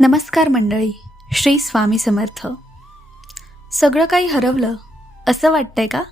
नमस्कार मंडळी श्री स्वामी समर्थ. सगळं काही हरवलं असं वाटतंय का?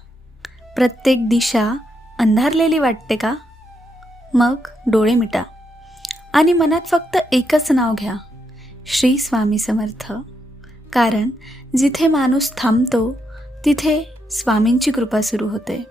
प्रत्येक दिशा अंधारलेली वाटते का? मग डोळे मिटा आणि मनात फक्त एकच नाव घ्या श्री स्वामी समर्थ. कारण जिथे माणूस थांबतो तिथे स्वामींची कृपा सुरू होते.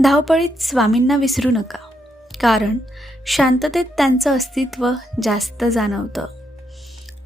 धावपळीत स्वामींना विसरू नका कारण शांततेत त्यांचं अस्तित्व जास्त जाणवतं.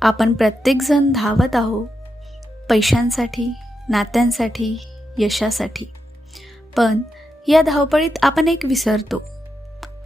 आपण प्रत्येकजण धावत आहो पैशांसाठी नात्यांसाठी यशासाठी. पण या धावपळीत आपण एक विसरतो.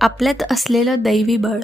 आपल्यात असलेलं दैवी बळ.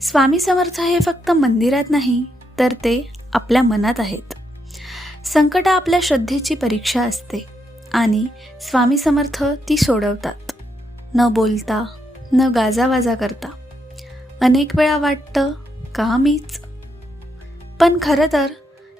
स्वामी समर्थ हे फक्त मंदिरात नाही तर ते आपल्या मनात आहेत. संकट आपल्या श्रद्धेची परीक्षा असते आणि स्वामी समर्थ ती सोडवतात. न बोलता न गाजावाजा करता. अनेक वेळा वाटतं का मीच पण खरं तर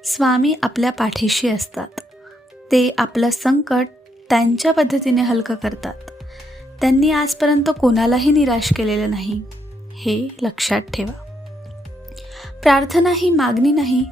स्वामी आपल्या पाठीशी असतात. ते आपलं संकट त्यांच्या पद्धतीने हलकं करतात. त्यांनी आजपर्यंत कोणालाही निराश केलेलं नाही हे लक्षात ठेवा. प्रार्थना ही मागणी नाही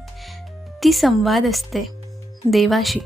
ती संवाद असते देवाशी.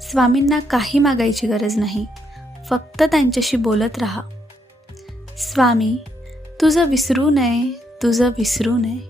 स्वामींना काही मागायची गरज नाही फक्त त्यांच्याशी बोलत राहा. स्वामी तुझं विसरू नये तुझं विसरू नये.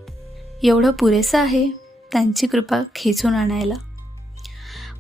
एवढं पुरेसं आहे त्यांची कृपा खेचून आणायला.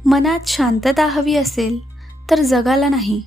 मनात शांतता हवी असेल तर जगाला नाही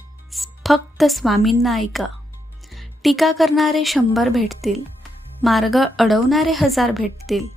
फक्त स्वामींना ऐका. टीका करणारे शंभर भेटतील मार्ग अडवणारे हजार भेटतील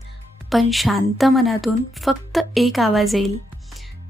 पण शांत मनातून फक्त एक आवाज येईल.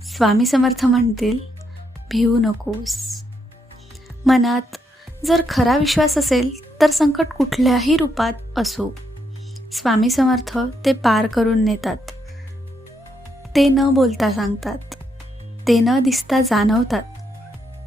स्वामी समर्थ म्हणतील भिवू नकोस. मनात जर खरा विश्वास असेल तर संकट कुठल्याही रूपात असो. स्वामी समर्थ ते पार करून नेतात. ते न बोलता सांगतात. ते न दिसता जाणवतात.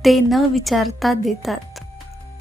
ते न विचारता देतात.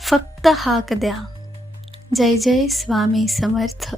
फक्त हाक द्या. जय जय स्वामी समर्थ.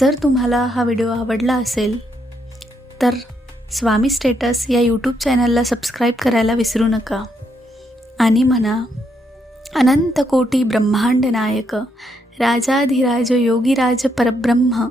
जर तुम्हाला हा व्हिडिओ आवडला असेल तर स्वामी स्टेटस या यूट्यूब चॅनलला सबस्क्राईब करायला विसरू नका. आणि म्हणा अनंत कोटी ब्रह्मांड नायक राजाधिराज योगीराज परब्रह्म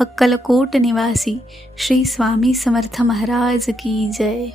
अक्कलकोट निवासी श्री स्वामी समर्थ महाराज की जय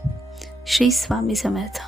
श्री स्वामी समर्थ